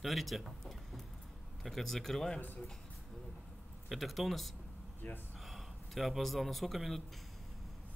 Смотрите. Так, это закрываем. Это кто у нас? Yes. Ты опоздал на сколько минут?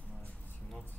На 17.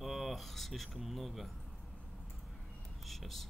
Ох, слишком много. Сейчас.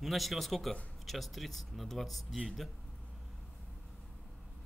Мы начали во сколько? В час 30 на 29, да?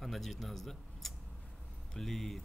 А, на 19, да? Блин,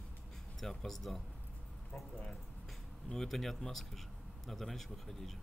ты опоздал. Пробка. Ну это не отмазка же. Надо раньше выходить же.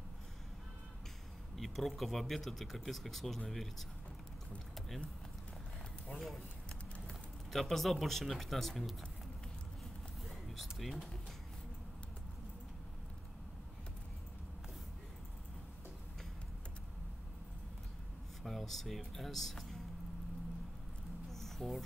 И пробка в обед это капец как сложно верится. Ctrl-N. Ты опоздал больше, чем на 15 минут. Стрим. Файл save as. For.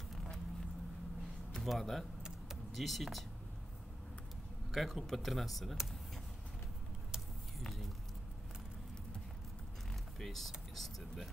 2, да? 10. Какая группа? 13, да? Using Pace std.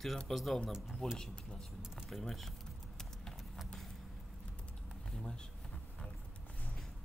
Ты же опоздал на более чем 15 минут, понимаешь? Понимаешь?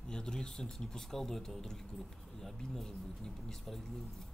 Я других студентов не пускал до этого в других группах. И обидно же будет, не- несправедливо будет.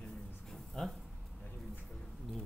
Я не скажу. А? Я не скажу. Ну,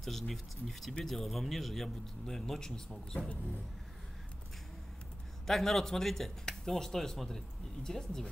это же не в, не в тебе дело, во мне же. Я буду, наверное, ночью не смогу спать. Так, народ, смотрите. Ты можешь стоя смотреть. Интересно тебе?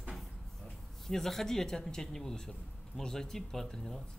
Не, заходи, я тебя отмечать не буду все равно. Можешь зайти, потренироваться.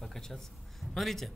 Покачаться. Смотрите.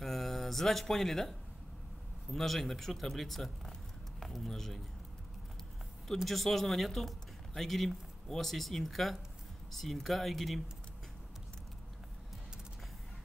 Э, Задачу поняли, да? Умножение. Напишу таблица умножения. Тут ничего сложного нету. Айгерим. У вас есть инка. Синка айгерим.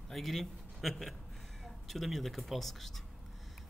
Айгерим. Что до меня докопался, скажите.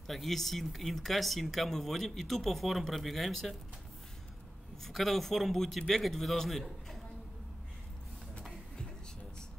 Так, есть инка, синка мы вводим. И тупо форум пробегаемся. Когда вы форум будете бегать, вы должны... Сейчас.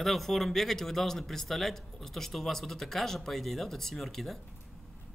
Когда вы форум бегаете, вы должны представлять то, что у вас вот эта К же, по идее, да, вот эти семерки, да?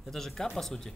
Это же К, по сути.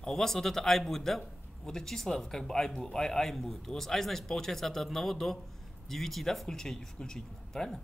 А у вас вот это I будет, да? Вот эти числа, как бы I, I, I будет. У вас I, значит, получается от 1 до 9, да, включи- включительно. Правильно?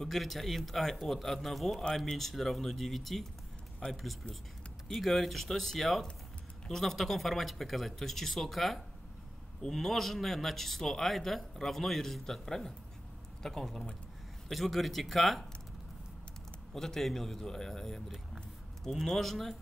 Вы говорите int i от 1, i меньше или равно 9, i. И говорите, что cout нужно в таком формате показать. То есть число k умноженное на число i, да, равно и результат. Правильно? В таком же формате. То есть вы говорите k, вот это я имел в виду, э, э, Андрей, умноженное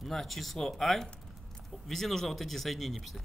на число i, везде нужно вот эти соединения писать,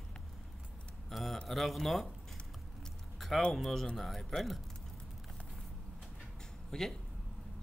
а, равно k умноженное на i, правильно? Окей?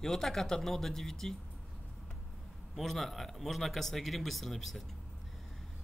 И вот так от 1 до 9 можно, а, можно Касагрим быстро написать.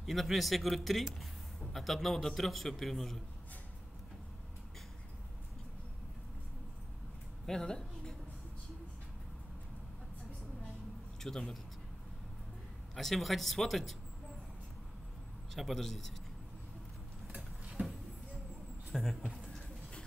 И, например, если я говорю 3, от 1 до 3 все перемножу. Понятно, да? Что там этот? А если вы хотите сфотать? Сейчас, подождите.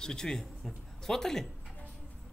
Шучу я. Сфотали?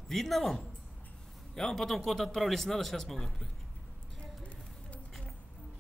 Видно вам? Я вам потом код отправлю, если надо, сейчас могу отправить.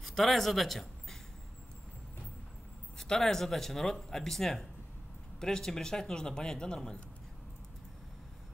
Вторая задача. Вторая задача, народ, объясняю. Прежде чем решать, нужно понять, да, нормально?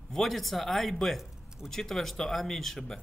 Вводится А и Б, учитывая, что А меньше Б.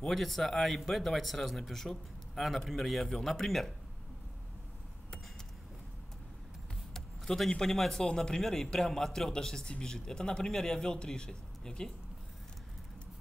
Вводится А и Б, давайте сразу напишу. А, например, я ввел. Например. Кто-то не понимает слово «например» и прямо от 3 до 6 бежит. Это, например, я ввел 3,6. Окей?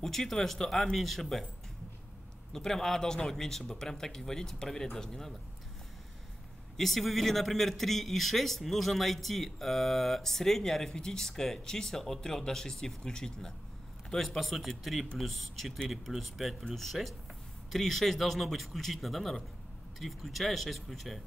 Учитывая, что А меньше Б. Ну, прям А должно быть меньше Б. Прям так и вводите, проверять даже не надо. Если вы ввели, например, 3 и 6, нужно найти э, среднее арифметическое чисел от 3 до 6 включительно. То есть, по сути, 3 плюс 4 плюс 5 плюс 6. 3 и 6 должно быть включительно, да, народ? 3 включая, 6 включая.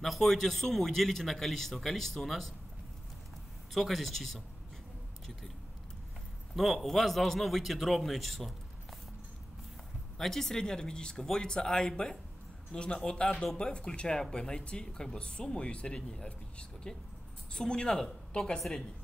Находите сумму и делите на количество. Количество у нас... Сколько здесь чисел? 4. Но у вас должно выйти дробное число. Найти среднее арифметическое. Вводится А и Б. Нужно от А до Б, включая Б, найти как бы сумму и среднее арифметическое. Окей? Сумму не надо, только средний.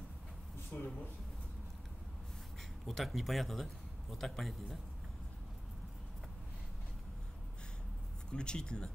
Вот так непонятно, да? Вот так понятнее, да? Включительно.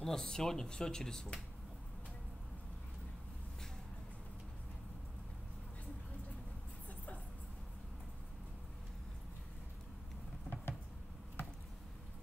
У нас сегодня все через свой.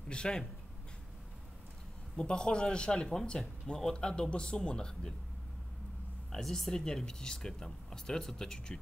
Решаем? Мы похоже решали, помните? Мы от А до Б сумму находили. А здесь средняя арифметическая там. Остается-то чуть-чуть.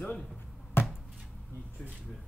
Сделали? Ничего себе.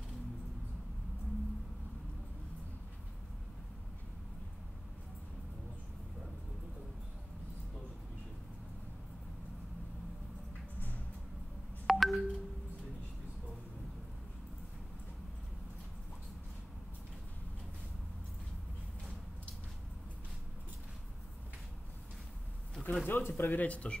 Когда делаете, проверяйте тоже.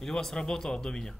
Или у вас работало до меня?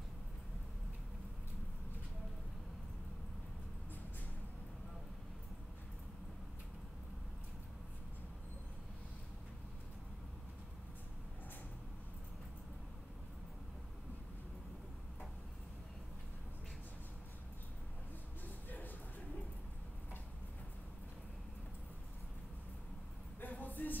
this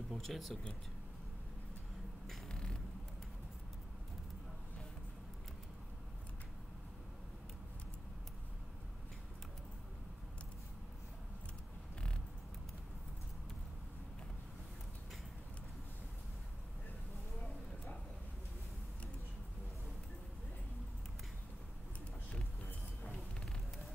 Что получается угнать?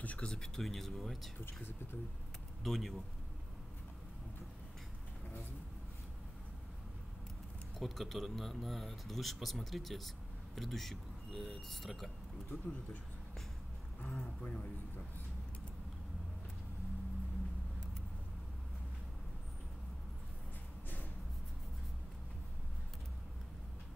Точка запятой не забывайте. Точка запятой. До него. Код, который на, на этот, выше посмотрите, предыдущий э, строка. Вот тут нужно точку. А, понял, результат.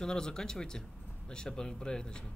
Че, народ, заканчивайте? Значит, сейчас проверять начнем.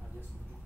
А я смотрю.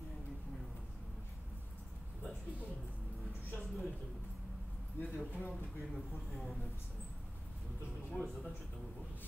Я не понял. Задачу не понял? Сейчас говорите. Нет, я понял, только именно код не могу написать. Это же другое, задачу это вы можете.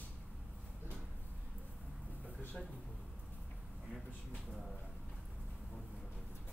Как решать не понял. У меня почему-то код не работает.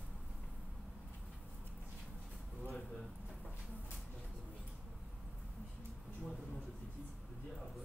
Бывает, да. Почему это может идти? Где АБ?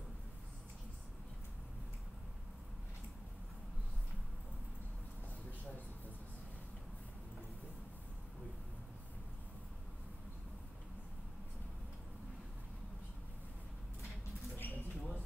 Решается процесс. Ой. Так, один у вас.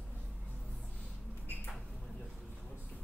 Командир производства.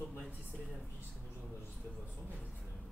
Чтобы найти среднее арктическое, нужно даже сперва сумму найти, наверное.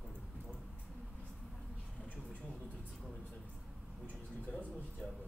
Ходит, вот. А что, почему внутрь цикла написали? Вы что, несколько раз АБ?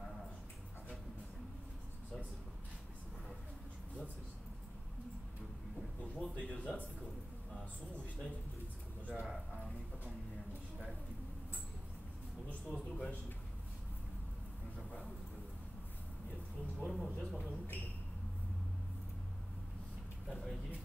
А, а как? За цикл? За цикл. Ну, Вот, вот идет за цикл, а сумму вы считаете внутри цикла. Потому что- Да, а он потом мне не считает. Ну, потому что у вас другая ошибка. Нужно правду сказать. Нет, ну, форму сейчас покажу. Так, а иди.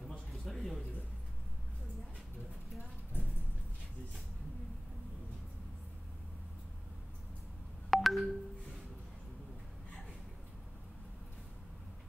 Домашку вы сами делаете, да? Да. Здесь.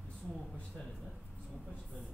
И сумму посчитали, да? Сумму посчитали.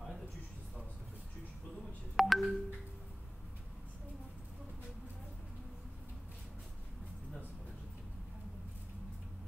А это чуть-чуть осталось. То есть Чуть-чуть подумайте. сейчас. 15 положите.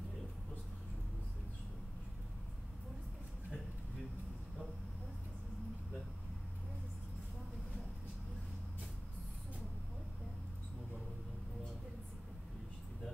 Не, я просто хочу выставить, что... Вы- да? Да. Сумма оборота была 3, 4, да.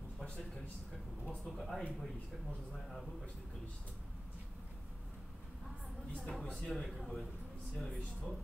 Ну, посчитать количество, как вы? У вас только А и Б есть. Как можно знать А, Б посчитать количество? Есть такое серое, как бы, серое вещество,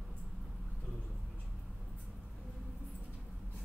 которое нужно включить.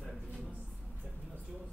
Так, это у нас, так, у нас что у вас?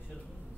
Я сейчас буду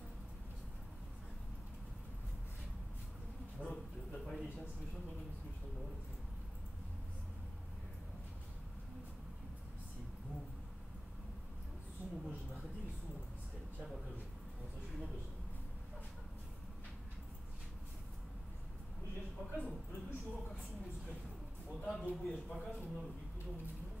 показывал? Предыдущий урок как сумму искать. Вот А Б я же показывал народ, никто не знает.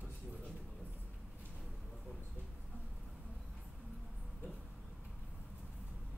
Красиво, да? было, да? Находится сколько? Да?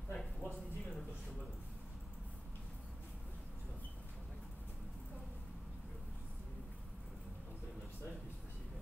Так, у вас неделя на то, чтобы это. Антон, написали здесь спасибо.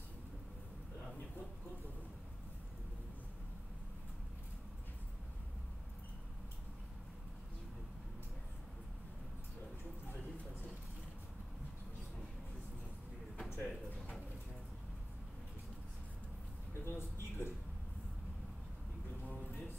Спасибо. А мне код, код надо. А вы что, за день в конце? Включает, да? Это у нас Игорь. Игорь молодец.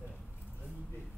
Так, да не теперь.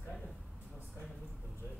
Сканер? У нас сканер нужен там джай.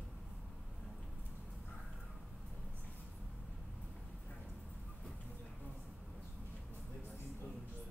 Next тоже джай.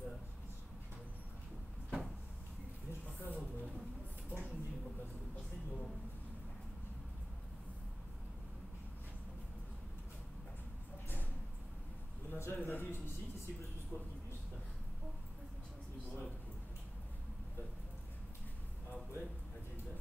Да. Я же показывал, да. В прошлом день показывал, последний урок. Нажали, надеюсь, не сидите, C++ код не пишете, да? Не бывает такого. Так. А, Б, один, да?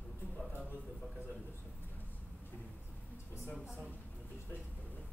Вот тут от А, Б, показали, да, все? Типа сам, сам, ну, почитай, типа, да?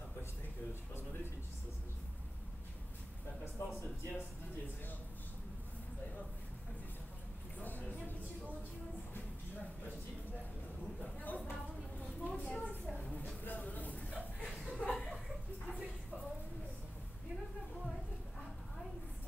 Сам почитай, короче, посмотрите числа, скажи. Так, остался Диас, Диас? Зайва? Почти? Круто.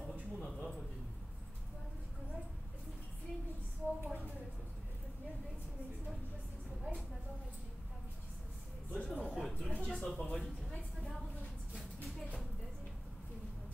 А почему на два поделили? Среднее число можно между этими и можно просто избавить на два поделить. Там же число среднее. Точно находит? Другие числа поводите? Давайте тогда будем и пять будет, да, здесь? Или как?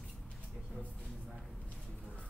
Я просто не знаю, как это было.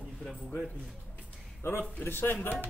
Они прям пугают меня. Народ, решаем, да?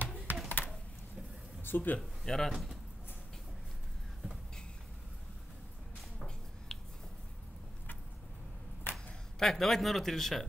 Супер, я рад. Так, давайте народ решаем.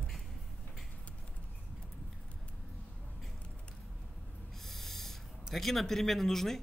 Какие нам перемены нужны?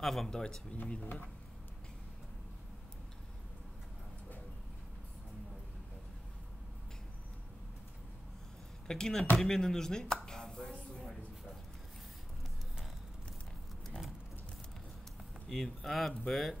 А, вам давайте, не видно, да? Какие нам перемены нужны? И А, Б,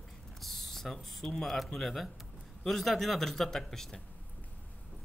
сумма от нуля, да? Ну, результат не надо, результат так посчитаем.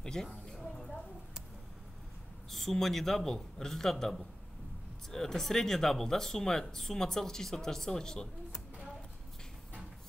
Окей? Сумма не double, результат double. Это средняя дабл, да? Сумма, сумма целых чисел, это же целое число.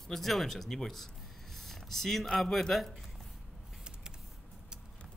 Ну, сделаем сейчас, не бойтесь. cin a b, да?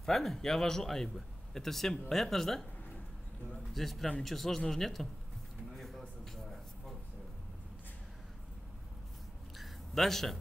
Правильно? Я ввожу А и Б. Это всем понятно же, да? Здесь прям ничего сложного уже нету. Ну, я просто за спорт. Дальше.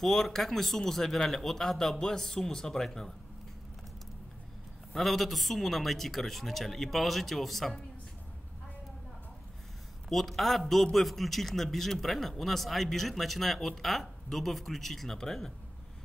For, как мы сумму собирали? От А до Б сумму собрать надо. Надо вот эту сумму нам найти, короче, вначале. И положить его в сам. От А до Б включительно бежим, правильно? У нас А бежит, начиная от А до Б включительно, правильно?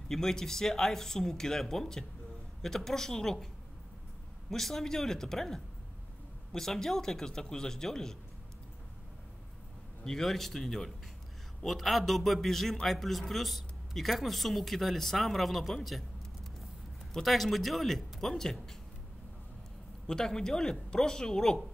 И мы эти все А в сумму кидаем, помните? Это прошлый урок. Мы же с вами делали это, правильно? Мы с вами делали такую- задачу, делали же? Не говорите, что не делали. От А до Б бежим, I плюс. И как мы в сумму кидали? Сам равно, помните? Вот так же мы делали, помните? Вот так мы делали? Прошлый урок.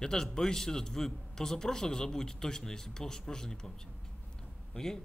Я даже боюсь, этот, вы позапрошлых забудете точно, если прош- прошлый не помните. Окей?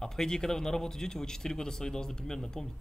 А по идее, когда вы на работу идете, вы 4 года свои должны примерно помнить,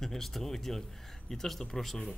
что вы делали. Не то, что прошлый урок.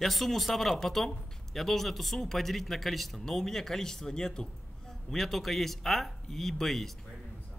Я сумму собрал, потом я должен эту сумму поделить на количество. Но у меня количества нету. У меня только есть А и Б есть. Б минус А.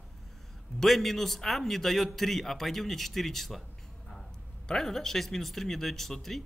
b минус а мне дает 3, а по идее у меня 4 числа. А. Правильно, да? 6 минус 3 мне дает число 3,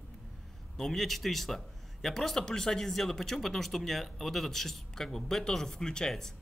но у меня 4 числа. Я просто плюс 1 сделаю. Почему? Потому что у меня вот этот 6, как бы b тоже включается.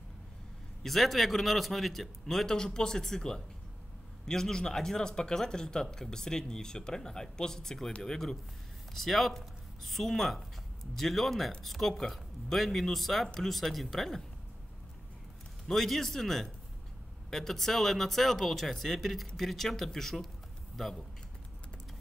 Из-за этого я говорю, народ, смотрите, но это уже после цикла. Мне же нужно один раз показать результат, как бы средний и все, правильно? А после цикла я делаю. Я говорю, сяут сумма деленная в скобках b минус а плюс 1, правильно? Но единственное, это целое на целое получается. Я перед, перед чем-то пишу double.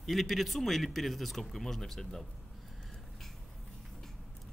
Или перед суммой, или перед этой скобкой можно написать double.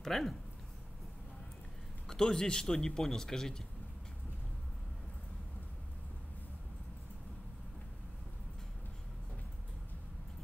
Правильно? Кто здесь что не понял, скажите.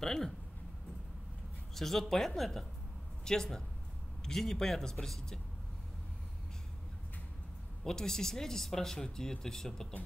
Правильно? Сержот, понятно это? Честно? Где непонятно, спросите. Вот вы стесняетесь спрашивать и это все потом.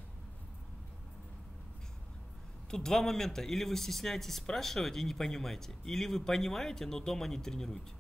Тут два момента. Или вы стесняетесь спрашивать и не понимаете, или вы понимаете, но дома не тренируете.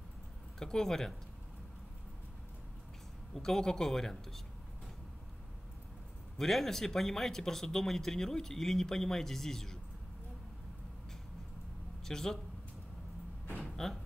Какой вариант? У кого какой вариант? То есть? Вы реально все понимаете, просто дома не тренируете или не понимаете здесь уже? Черзот? А?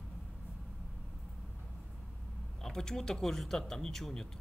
А почему такой результат? Там ничего нету.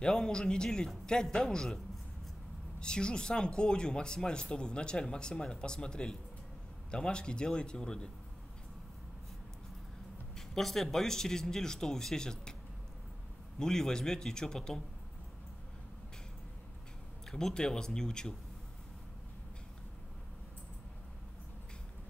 Я вам уже недели 5, да, уже? Сижу сам кодю максимально, что вы вначале максимально посмотрели. Домашки делаете вроде. Просто я боюсь через неделю, что вы все сейчас нули возьмете и что потом? Как будто я вас не учил.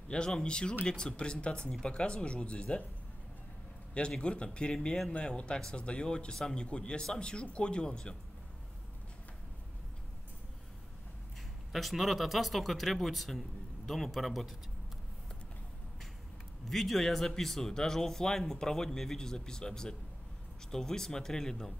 Я же вам не сижу, лекцию, презентации не показываю же вот здесь, да? Я же не говорю там переменная, вот так создаете, сам не кодю. Я сам сижу, кодю вам все. Так что, народ, от вас только требуется дома поработать. Видео я записываю. Даже офлайн мы проводим, я видео записываю обязательно. Что вы смотрели дом.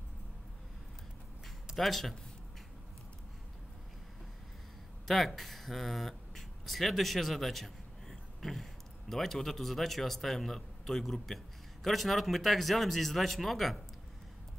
Дальше. Так, э, следующая задача. Давайте вот эту задачу оставим на той группе. Короче, народ, мы так сделаем, здесь задач много.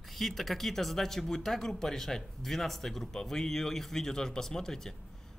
Какие-то какие задачи будет та группа решать, 12 группа. Вы ее, их видео тоже посмотрите.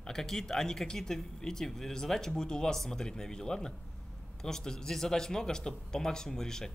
А какие-то, они какие-то эти задачи будут у вас смотреть на видео, ладно? Потому что здесь задач много, чтобы по максимуму решать.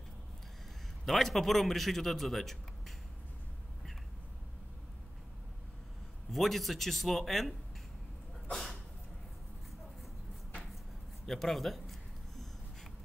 Давайте попробуем решить вот эту задачу. Вводится число n. Я прав, да?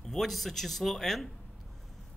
Вводится число n,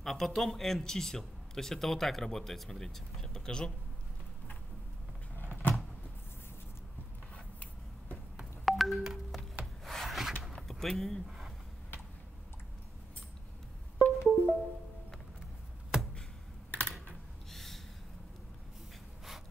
а потом n чисел. То есть это вот так работает, смотрите. Сейчас покажу.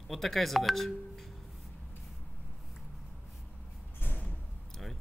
Вот такая задача. Ой.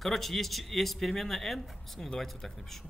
Короче, есть, есть переменная n. Ну, давайте вот так напишу.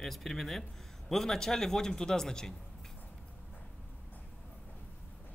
Есть переменная n. Мы вначале вводим туда значение.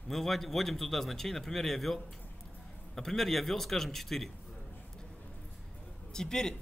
Мы вводим туда значение. Например, я ввел, например, я ввел, скажем, 4. Теперь,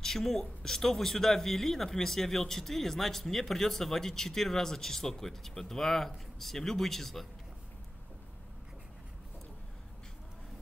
чему, что вы сюда ввели, например, если я ввел 4, значит, мне придется вводить 4 раза число какое-то. Типа 2, 7, любые числа.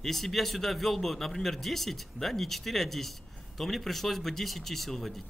Если бы я сюда ввел бы, например, 10, да, не 4, а 10, то мне пришлось бы 10 чисел вводить.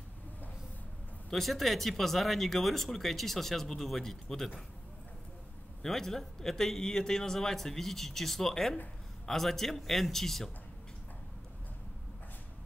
То есть это я типа заранее говорю, сколько я чисел сейчас буду вводить. Вот это. Понимаете, да? Это и, это и называется введите число n, а затем n чисел.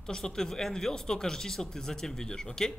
То, что ты в n ввел, столько же чисел ты затем ведешь. Окей?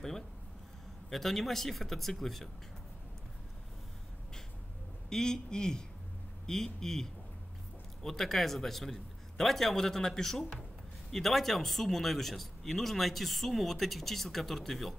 Понимаете? Это не массив, это циклы все. И, и, и, и. Вот такая задача. Смотрите. Давайте я вам вот это напишу. И давайте я вам сумму найду сейчас. И нужно найти сумму вот этих чисел, которые ты ввел.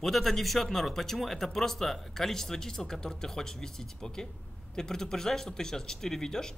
Вот это не в счет народ. Почему? Это просто количество чисел, которые ты хочешь ввести, типа, окей? Ты предупреждаешь, что ты сейчас 4 ведешь,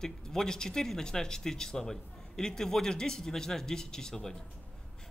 ты вводишь 4 и начинаешь 4 числа вводить. Или ты вводишь 10 и начинаешь 10 чисел вводить.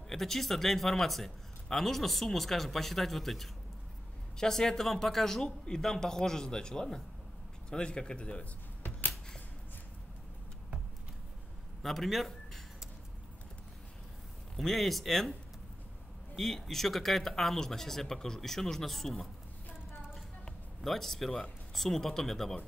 Это чисто для информации. А нужно сумму, скажем, посчитать вот эти. Сейчас я это вам покажу и дам похожую задачу, ладно? Смотрите, как это делается. Например, у меня есть n, и еще какая-то А нужна. Сейчас я покажу. Еще нужна сумма. Давайте сперва. Сумму потом я добавлю.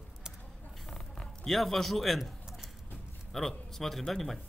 Я ввожу n. Народ, смотрим, да, внимательно.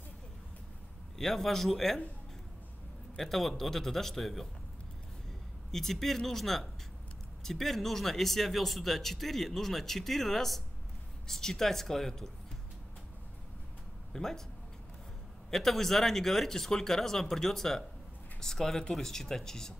Я ввожу n. Это вот, вот это, да, что я ввел. И теперь нужно, теперь нужно, если я ввел сюда 4, нужно 4 раз считать с клавиатуры. Понимаете? Это вы заранее говорите, сколько раз вам придется с клавиатуры считать чисел.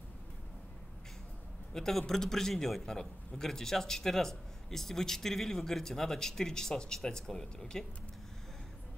Это вы предупреждение делаете, народ. Вы говорите, сейчас 4 раза. Если вы 4 ввели, вы говорите, надо 4 числа считать с клавиатуры, окей?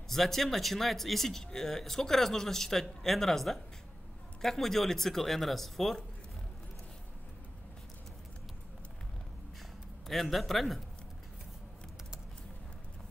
Затем начинается, если, э, сколько раз нужно считать n раз, да? Как мы делали цикл n раз? For n, да, правильно?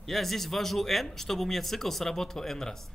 Я здесь ввожу n, чтобы у меня цикл сработал n раз.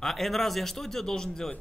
А n раз я что должен делать?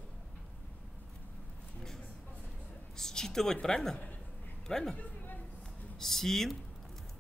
Считывать, правильно? Правильно? Син.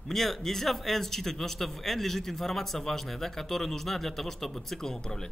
Мне нельзя в n считывать, потому что в n лежит информация важная, да, которая нужна для того, чтобы циклом управлять.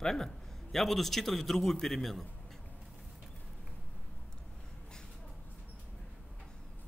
Правильно? Я буду считывать в другую перемену.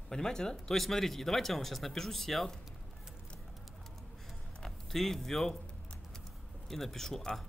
Понимаете, да? То есть, смотрите, и давайте я вам сейчас напишу сяут. Ты ввел и напишу а.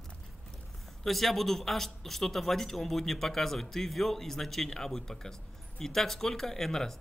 То есть я буду в а что-то вводить, он будет мне показывать. Ты ввел и значение а будет показывать. И так сколько? n раз.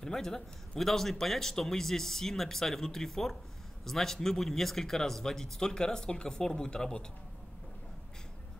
Понимаете, да? Вы должны понять, что мы здесь sin написали внутри for, значит мы будем несколько раз вводить. Столько раз, сколько for будет работать.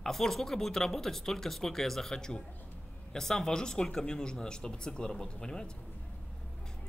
А for сколько будет работать? Столько, сколько я захочу. Я сам ввожу, сколько мне нужно, чтобы цикл работал. Понимаете?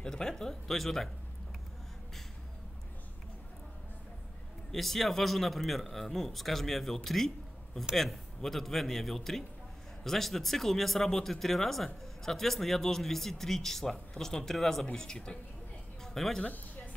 Это понятно, да? То есть вот так. Если я ввожу, например, э, ну, скажем, я ввел 3 в n, вот этот в n я ввел 3, значит, этот цикл у меня сработает 3 раза, соответственно, я должен ввести 3 числа, потому что он 3 раза будет считывать. Понимаете, да?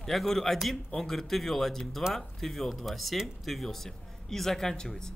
Я говорю 1, он говорит, ты ввел 1, 2, ты ввел 2, 7, ты ввел 7. И заканчивается.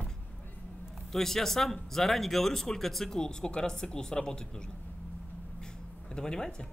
То есть я сам заранее говорю, сколько циклу, сколько раз циклу сработать нужно. Это понимаете?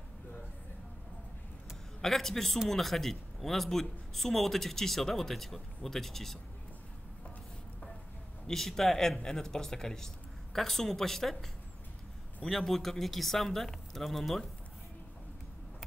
А как теперь сумму находить? У нас будет сумма вот этих чисел, да, вот этих вот, вот этих чисел. Не считая n, n это просто количество. Как сумму посчитать? У меня будет как некий сам, да, равно 0.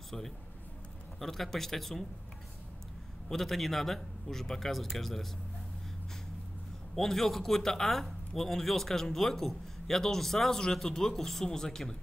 Сори. Народ, как посчитать сумму? Вот это не надо уже показывать каждый раз. Он ввел какой-то а, он ввел, скажем, двойку, я должен сразу же эту двойку в сумму закинуть.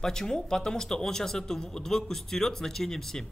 Почему? Потому что он сейчас эту двойку стерет значением 7.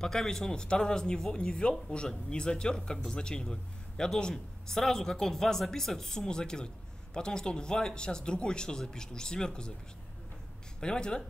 Пока ведь он второй раз не ввел, уже не затер как бы значение двойки, я должен сразу, как он в а записывает, сумму закидывать. Потому что он в а сейчас другое число запишет, уже семерку запишет. Понимаете, да?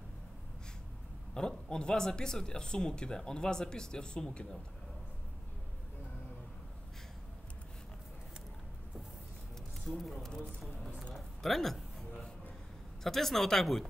Народ? Он в а записывает, я в сумму кидаю. Он в а записывает, я в сумму кидаю. Правильно? Соответственно, вот так будет.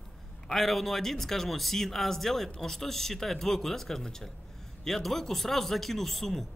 i равно 1, скажем, он sin a сделает, он что считает? Двойку, да, скажем, вначале? Я двойку сразу закину в сумму.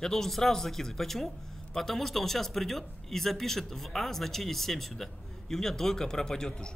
Я должен сразу закидывать. Почему? Потому что он сейчас придет и запишет в а значение 7 сюда. И у меня двойка пропадет уже.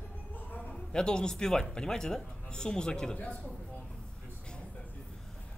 Я должен успевать, понимаете, да? Сумму закидывать.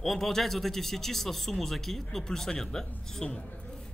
Он, получается, вот эти все числа в сумму закинет, ну, плюсанет, да? В сумму.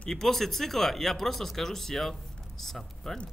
И после цикла я просто скажу себе сам. Правильно?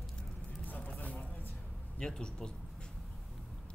Я тоже поздно.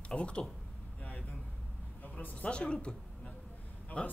А вы кто? Я С нашей группы? Да. А?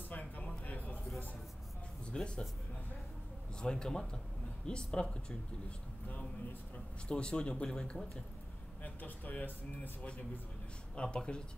Гресса? С военкомата? Есть справка что-нибудь или что? Да, у меня есть справка. Что вы сегодня были в военкомате? Это то, что я с- меня сегодня вызвали. А, покажите.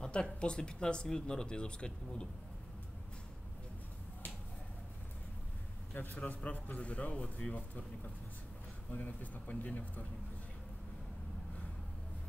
А так, после 15 минут народ я запускать не буду. Я вчера справку забирал, вот и во вторник отнес. У меня написано понедельник, вторник.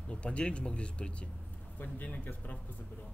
Ну, в понедельник же могли прийти. В понедельник я справку забирал.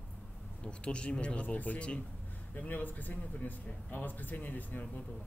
В тот же день Мне можно было пойти. И мне в воскресенье принесли, а воскресенье здесь не работало.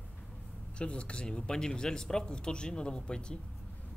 Что это за воскресенье? Вы понедельник взяли справку, в тот же день надо было пойти.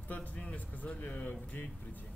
В тот день мне сказали в 9 прийти.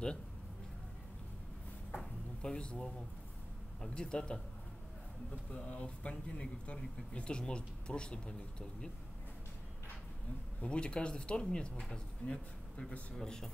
Да? Ну, повезло вам. А где дата? Да, п- а вот в понедельник и вторник написано. Мне тоже, может, прошлый понедельник, вторник, нет? Нет? Вы будете каждый вторник мне это показывать? Нет, только сегодня. Хорошо.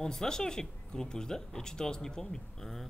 Он с нашей вообще группы, да? Я что-то вас не помню. А.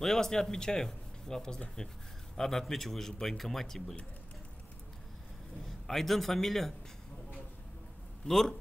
Но я вас не отмечаю. Вы опоздали. Ладно, отмечу, вы же в банкомате были. Айден фамилия? Нур?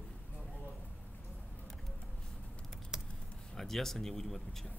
А Диаса не будем отмечать.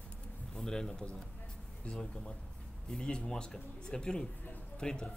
Он реально опоздал. Без банкомата. Или есть бумажка. Скопирую. Принтер.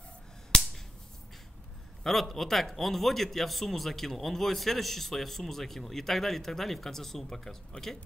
Народ, вот так, он вводит, я в сумму закинул. Он вводит следующее число, я в сумму закинул. И так далее, и так далее, и в конце сумму показываю. Окей?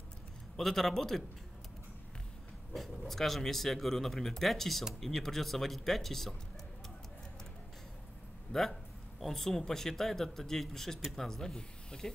Вот это работает. Скажем, если я говорю, например, 5 чисел, и мне придется вводить 5 чисел. Да? Он сумму посчитает, это 9 плюс 6, 15, да, будет? Окей?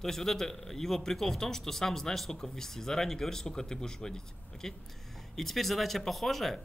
То есть вот это его прикол в том, что сам знаешь, сколько ввести. Заранее говоришь, сколько ты будешь вводить. Окей? И теперь задача похожая.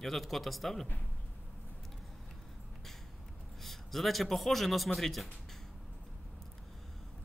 Я вот этот код оставлю. Задача похожая, но смотрите.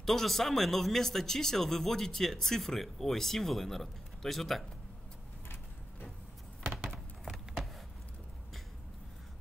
То же самое, но вместо чисел вы вводите цифры, ой, символы, народ. То есть вот так.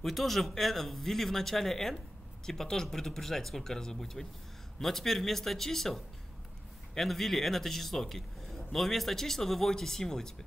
Вы тоже ввели в начале n, типа тоже предупреждать, сколько раз вы будете вводить. Но теперь вместо чисел, n ввели, n это число, окей. Но вместо чисел вы вводите символы теперь.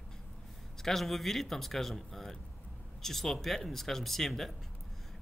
Скажем, вы ввели там, скажем, э, число 5, скажем, 7, да?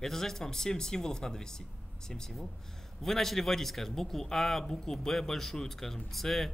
Это значит, вам 7 символов надо ввести. 7 символов. Вы начали вводить, скажем, букву А, букву Б большую, скажем, С,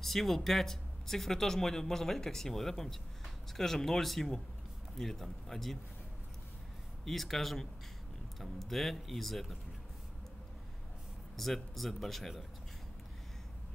символ 5. Цифры тоже можно, можно вводить как символ, да, помните? Скажем, 0 символ, или там 1. И, скажем, там D и Z, например. Z, Z большая давайте.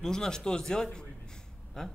Нужно что сделать? А?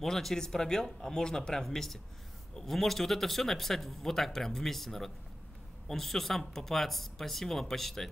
Можно через пробел, а можно прям вместе. Вы можете вот это все написать вот так прям вместе, народ. Он все сам по, по, по символам посчитает.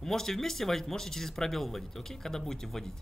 Вы можете вместе вводить, можете через пробел вводить, окей, когда будете вводить.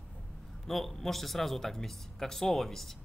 Но можете сразу вот так вместе, как слово ввести.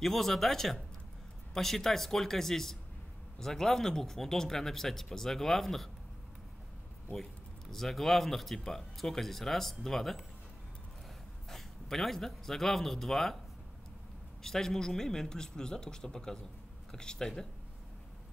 Его задача посчитать, сколько здесь заглавных букв. Он должен прям написать, типа, заглавных. Ой, заглавных, типа, сколько здесь? Раз, два, да? Понимаете, да? Заглавных два. Считать мы уже умеем, n++, да, только что показывал. Как считать, да?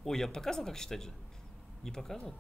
Ой, я показывал, как считать же? Не показывал?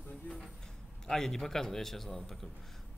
Что делать? А, я не показывал, я сейчас ладно покажу.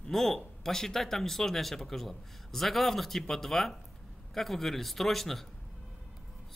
Ну, посчитать там несложно, я сейчас покажу, ладно. Заглавных типа 2. Как вы говорили, строчных.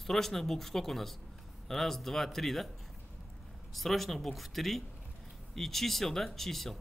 Строчных букв сколько у нас? Раз, два, три, да? Строчных букв 3. И чисел, да? Чисел.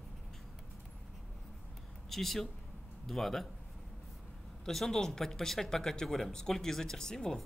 Чисел 2, да? То есть он должен по- посчитать по категориям. Сколько из этих символов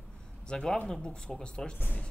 заглавных букв, сколько строчных символов.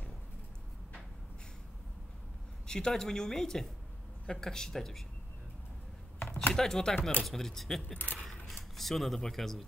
Считать вы не умеете? Как, как считать вообще? Считать вот так, народ, смотрите. Все надо показывать.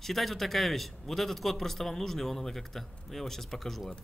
Считать вот такая вещь. Вот этот код просто вам нужен, его надо как-то... Ну, я его сейчас покажу, ладно.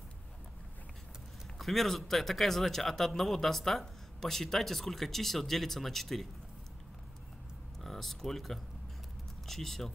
К примеру, за- та- такая задача от 1 до 100. Посчитайте, сколько чисел делится на 4. А, сколько чисел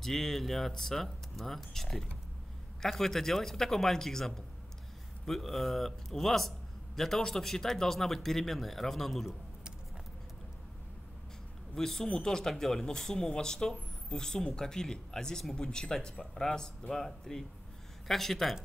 делятся на 4. Как вы это делаете? Вот такой маленький экзампл. Вы, э, у вас для того, чтобы считать, должна быть переменная равна нулю. Вы сумму тоже так делали, но в сумму у вас что? Вы в сумму копили, а здесь мы будем считать типа раз, два, три. Как считаем?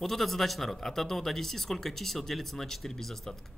Вот вот эта задача, народ. От 1 до 10 сколько чисел делится на 4 без остатка?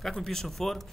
Как мы пишем for?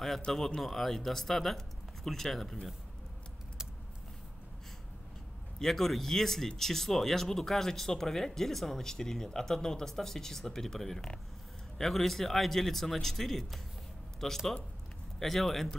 А от того, ну, а и до 100, да? Включая, например. Я говорю, если число, я же буду каждое число проверять, делится оно на 4 или нет. От 1 до 100 все числа перепроверю. Я говорю, если i делится на 4, то что? Я делаю n++.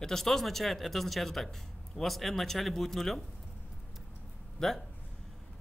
Это что означает? Это означает вот так. У вас n в начале будет нулем. Да?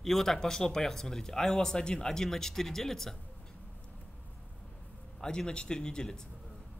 И вот так, пошло, поехало, смотрите. i у вас 1. 1 на 4 делится? 1 на 4 не делится.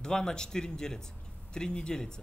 2 на 4 не делится. 3 не делится.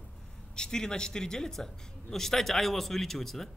4 на 4 делится? Ну, считайте, i у вас увеличивается, да?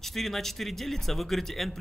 4 на 4 делится, вы говорите n++.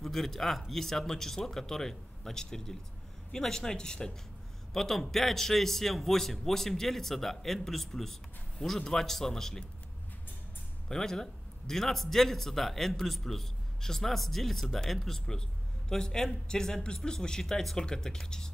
Вы говорите, а, есть одно число, которое на 4 делится. И начинаете считать. Потом 5, 6, 7, 8. 8 делится, да, n++. Уже два числа нашли. Понимаете, да? 12 делится, да, n++. 16 делится, да, n++. То есть n, через n++ вы считаете, сколько таких чисел.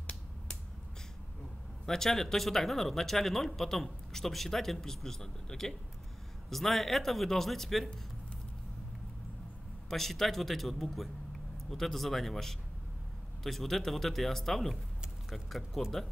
В начале, то есть вот так, да, народ? В начале 0, потом, чтобы считать, n++ надо окей? Зная это, вы должны теперь посчитать вот эти вот буквы. Вот это задание ваше. То есть вот это, вот это я оставлю, как, как код, да?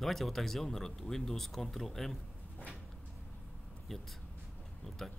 Давайте вот так сделаем, народ. Windows Ctrl-M. Нет. Вот так.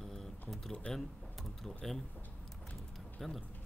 Э, Ctrl-N, Ctrl-M. Вот так, да, народ?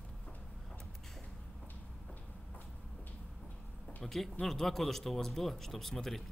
Окей? Ну, два кода, что у вас было, чтобы смотреть.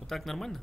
Вот так нормально?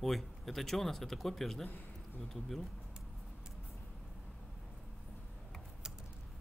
Ой, это что у нас? Это копия же, да? Вот это уберу.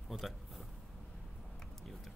Вот так. И вот так.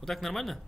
Вот так нормально?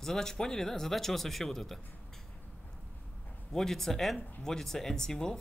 Задачу поняли, да? Задача у вас вообще вот это. Вводится n, вводится n символов.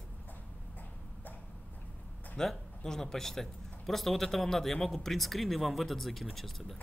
Да? Нужно посчитать. Просто вот это вам надо. Я могу принтскрин и вам в этот закинуть сейчас тогда.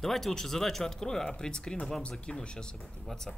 Давайте лучше задачу открою, а принтскрин вам закину сейчас этот в WhatsApp.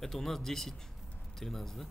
Это у нас 10, 13, да?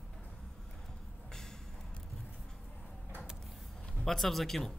WhatsApp закинул.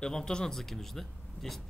Э, Вам тоже надо закинуть, да? 10.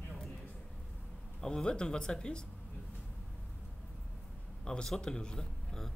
А вы в этом WhatsApp есть? А, вы сотали уже, да? А.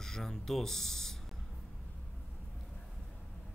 Жандос.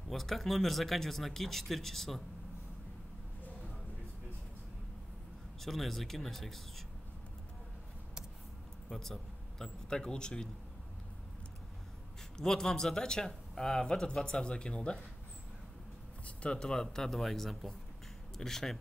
У вас как номер заканчивается на какие 4 числа? Все равно я закину на всякий случай. WhatsApp. Так, так лучше видно. Вот вам задача, а в этот WhatsApp закинул, да? Та два, та два экземпла. Решаем.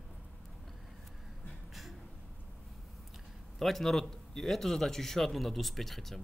Давайте, народ, эту задачу еще одну надо успеть хотя бы.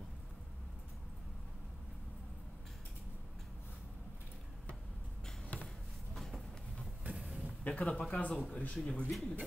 Я когда показывал решение, вы видели, да?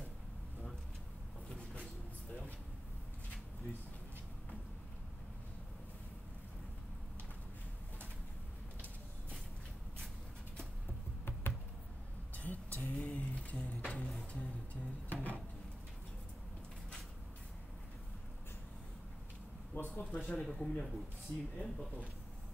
Вначале, как у меня будет, sin n, потом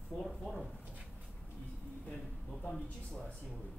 for, форум и, и n, но там не числа, а символы.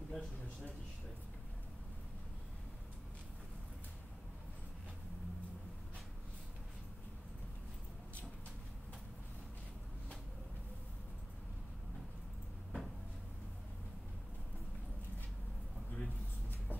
И дальше начинайте считать. Алгоритм, слушай, типа,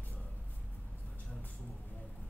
сначала сумму волку.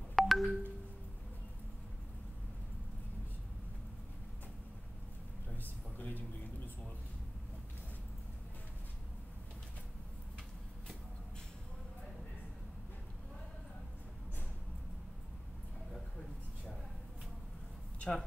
Провести по грейдингу еду не сложно. Как вводите чар? Чар.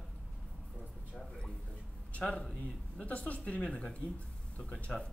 Просто чар и точка. Чар и... Ну это тоже перемены, как int, только чар.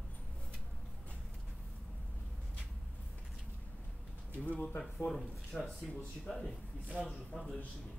И вы вот так форму в чар символ считали, и сразу же надо решение.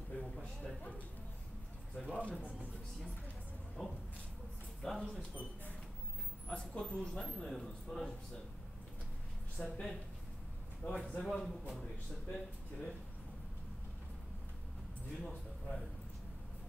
Типа его посчитать как заглавный букву, как сим. Ну, да, нужно использовать. А с код вы уже знаете, наверное, сто раз писали. 65. Давайте, заглавный букву, Андрей. 65 тире 90, правильно.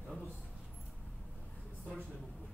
Надо с- строчной буквы.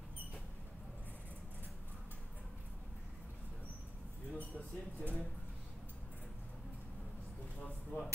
97 тире 122.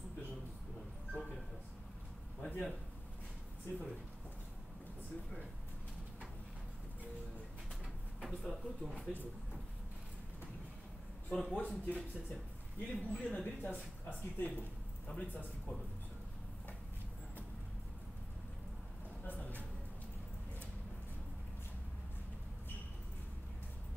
Супер же. Шокер класс. Мадьяр, цифры. Цифры. Э, Быстро откройте он Facebook. 48-57. Или в гугле наберите ASCII table. Таблица ASCII кода.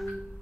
you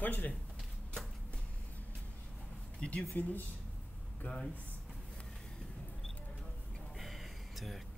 закончили? Did you finish, guys? Так.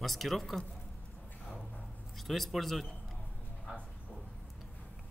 Маскировка? Что использовать?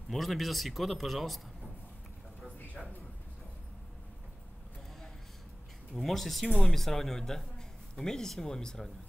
Можно без ASCII кода, пожалуйста. Вы можете символами сравнивать, да? Умеете символами сравнивать?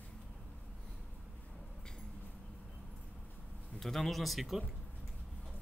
Ну тогда нужно ASCII код.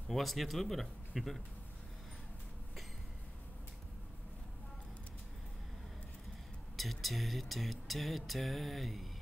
У вас нет выбора. Та-та-ра-та-та-тай.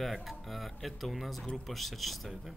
Так, а это у нас группа 66, да?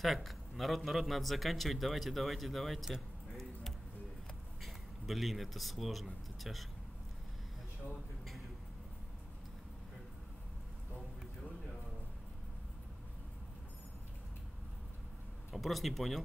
Так, народ, народ, надо заканчивать. Давайте, давайте, давайте. Блин, это сложно, это тяжко. Сначала как будет, как там вы делали, а Вопрос не понял.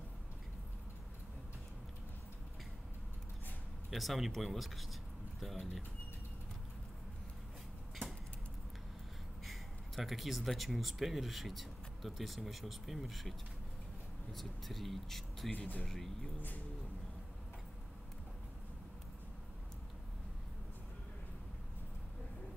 Я сам не понял, да, скажите? Далее. Так, какие задачи мы успели решить? Вот это если мы еще успеем решить. Эти три, четыре даже. ё-моё.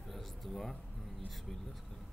Раз, два. Ну, не сегодня, да, сказал?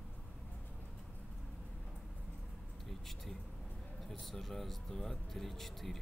Три, четыре. Соответственно, раз, два, три, четыре.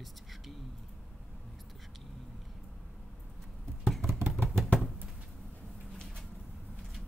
Именно блестяшки. Блестяшки.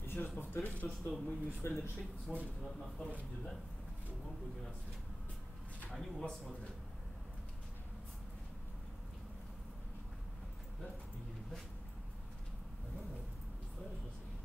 Еще раз повторюсь, то, что мы не успели решить, смотрите на, на втором видео, да? У группы 12. Они у вас смотрят. Да? Видели, да? Нормально? Устраивает вас это?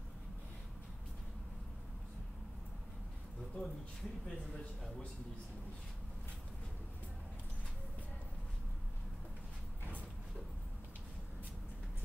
Зато не 4-5 задач, а 8-10 задач.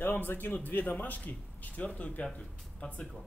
Я вам закину две домашки, четвертую и пятую, по циклам.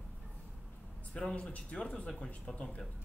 Сперва нужно четвертую закончить, потом пятую.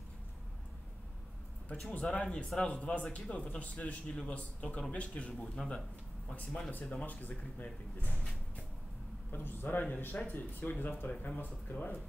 Почему заранее сразу два закидываю, потому что в следующей неделе у вас только рубежки же будут, надо максимально все домашки закрыть на этой неделе. Потому что заранее решайте, сегодня-завтра я канвас открываю.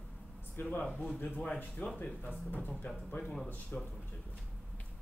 Сперва будет дедлайн четвертый таск, а потом пятый, поэтому надо с четвертого начать. делать.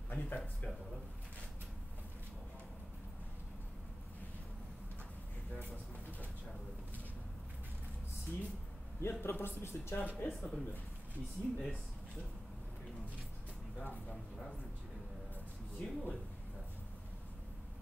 А так с пятого, да? Это я посмотрю, как Чарли. Си. Нет, про- просто пишите char S, например, и sin S. Да, там разные э, символы. Да.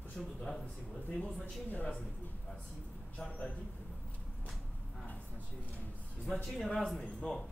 Причем тут разные символы. Это его значения разные будут. А сим... чарт один. А, значение. Значения разные, но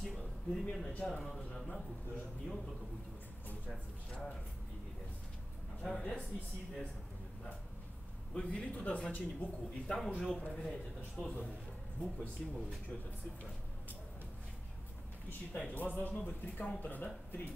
сим... переменная чар, она даже одна будет, даже в нее только будет. Получается чар и S. Чар S и sin S, например, да. Вы туда значение букву, и там уже его проверяете, это что за буква. Буква, символ, что это, цифра. И считайте, у вас должно быть три каунтера, да? Три.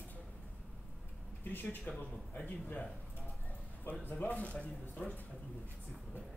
Три счетчика должно быть. Один для заглавных, один для строчек, один для цифр, да?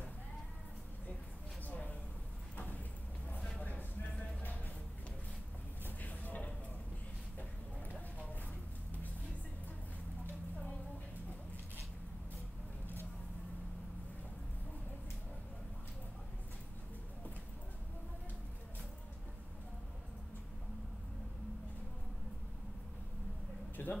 Chetan?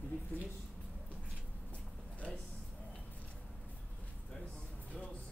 Did you finish? Nice. Nice. Close.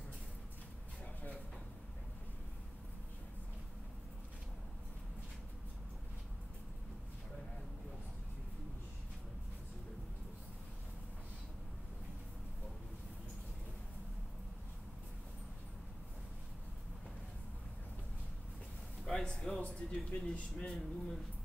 Guys, girls, did you finish, man, woman?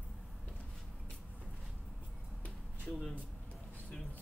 Children, students?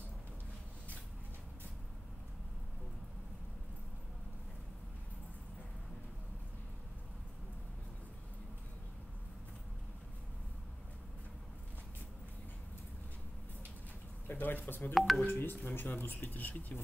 Так, давайте посмотрю, кого что есть. Нам еще надо успеть решить его.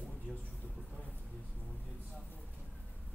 Молодец, что-то пытается здесь, молодец.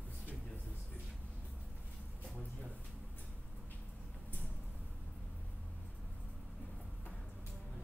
Респект, дед, респект. Молодец.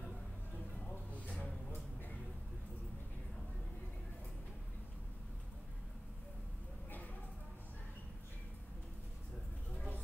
Надя, только мало, вот самое важное, где ты тоже. Так, вопрос.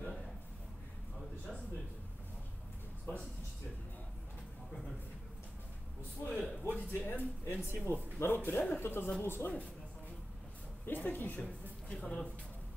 Да? А вы это сейчас задаете? Спросите четверг. Условия вводите n, n символов. Народ, реально кто-то забыл условия? Есть такие еще? Тихо, народ.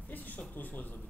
Есть еще кто условия забыл?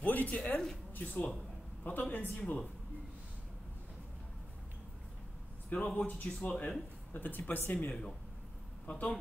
Вводите n число, потом n символов. Сперва вводите число n, это типа 7 я ввел. Потом,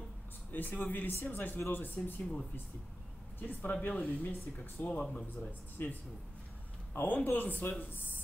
если вы ввели 7, значит вы должны 7 символов ввести. Через пробел или вместе, как слово одно, без разницы. 7 символов. А он должен,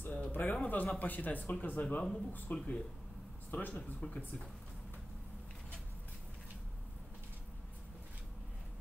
э, программа должна посчитать, сколько заглавных букв, сколько Строчных это сколько цифр?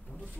Минус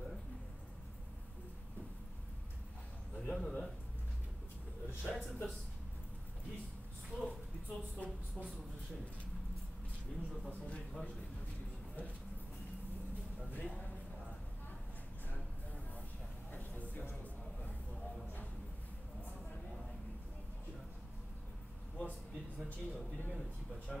значение, перемена типа чар.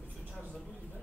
Вы что, чар забыли, да?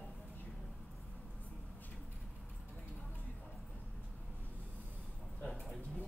Так, один.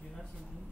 Двенадцать дней.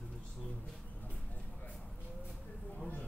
Это сложно. Можно?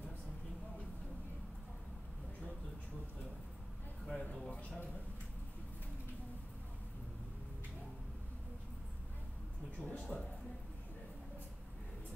Двенадцать дней. Что-то, что-то. Какая-то у вас чар, да? Ну что, вышло?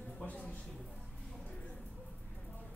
Ну почти решили.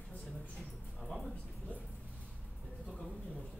Сейчас я напишу. А вам объяснить, да? Это только вы мне нужно.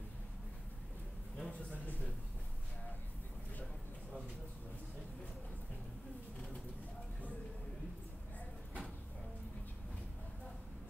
Я вам сейчас анкету объясню. Сразу, да, сюда.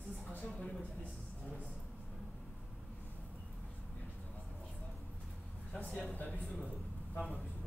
Siz kaçan polimatidesiniz? Сейчас сесијата да бисува таму да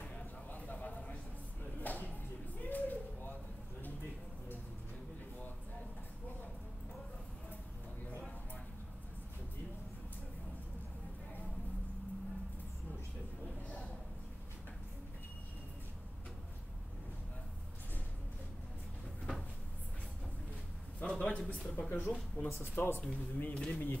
давайте быстро покажу. У нас осталось ми- времени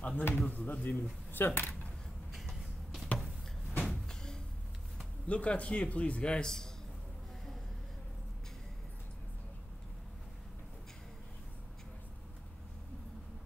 одна минута, да, две минуты. Все. Look at here, please, guys.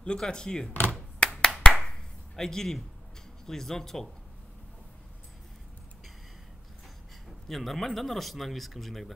Look at here. I get him. Please don't talk. Не, нормально, да, народ, что на английском же иногда?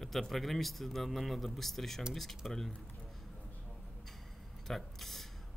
Это программисты, на- нам надо быстро еще английский параллельно. Так.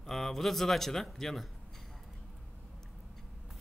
А, вот эта задача, да? Где она?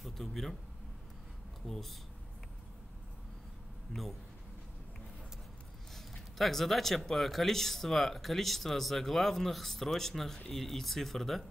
Вот и уберем. Close. No. Так, задача по количество, количество заглавных, строчных и, и цифр, да?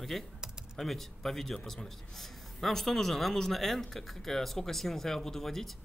Окей? Поймете, по видео посмотрите. Нам что нужно? Нам нужно n, как, как, э, сколько символов я буду вводить.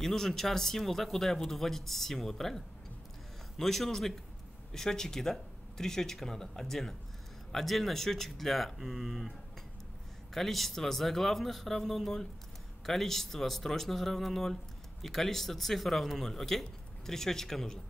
И нужен char символ, да, куда я буду вводить символы, правильно? Но еще нужны счетчики, да? Три счетчика надо, отдельно. Отдельно счетчик для количества заглавных равно 0, количество строчных равно 0 и количество цифр равно 0. Окей? Три счетчика нужно.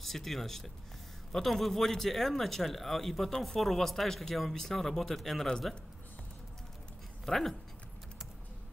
Все три надо считать. Потом вы вводите n в начале, а- и потом for у вас так же, как я вам объяснял, работает n раз, да? Правильно?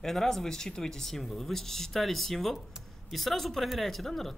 N раз вы считываете символ. Вы считали символ и сразу проверяете, да, народ?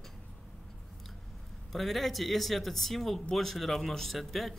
Проверяйте, если этот символ больше или равно 65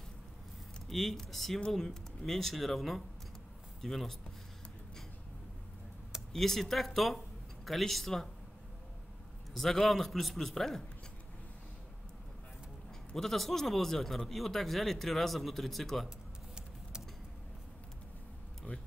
и символ меньше или равно 90. Если так, то количество заглавных плюс-плюс, правильно? Вот это сложно было сделать, народ? И вот так взяли три раза внутри цикла. Ой.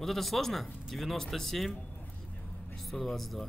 Вот это сложно? 97, 122.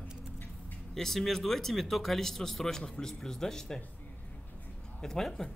Если между этими, то количество строчных плюс-плюс, да, считай? Это понятно?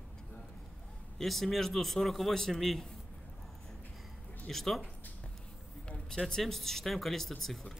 Если между 48 и... И что? 57 считаем количество цифр.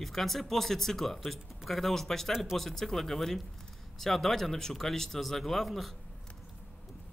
И в конце, после цикла, то есть, когда уже посчитали, после цикла говорим... Сейчас, давайте я напишу количество заглавных.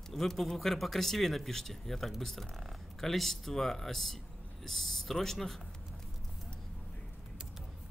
Вы по- по- покрасивее напишите, я так быстро. Количество оси- строчных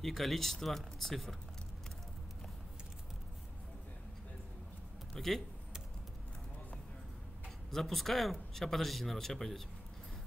и количество цифр. Окей? Запускаю. Сейчас, подождите, народ, сейчас пойдете.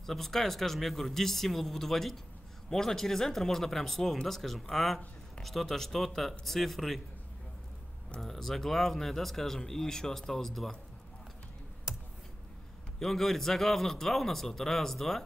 Запускаю, скажем, я говорю, 10 символов буду вводить. Можно через Enter, можно прям словом, да, скажем, а, что-то, что-то, цифры, э, заглавное, да, скажем, и еще осталось 2. И он говорит, заглавных 2 у нас вот, раз, два,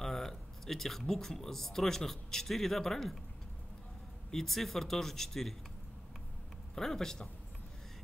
а, этих букв строчных 4, да, правильно? И цифр тоже 4. Правильно почитал?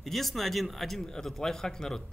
Единственный один, один этот лайфхак, народ.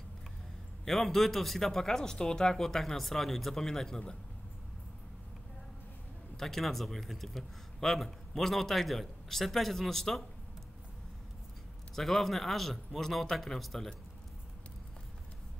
Я вам до этого всегда показывал, что вот так, вот так надо сравнивать, запоминать надо. Так и надо запоминать, типа. Ладно, можно вот так делать. 65 это у нас что? Заглавное А же, можно вот так прям вставлять.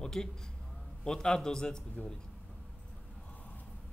Окей? От А до Z говорить.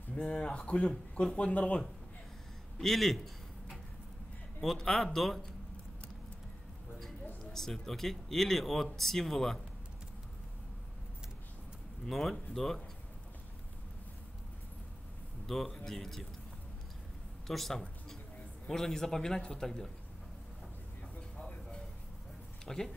Мә, ақкүлім, көріп қойдыңдар ғой. Или от А до Z, окей? Или от символа 0 до до 9. То же самое. Можно не запоминать, вот так делать. Окей?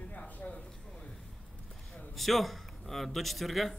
Все, до четверга.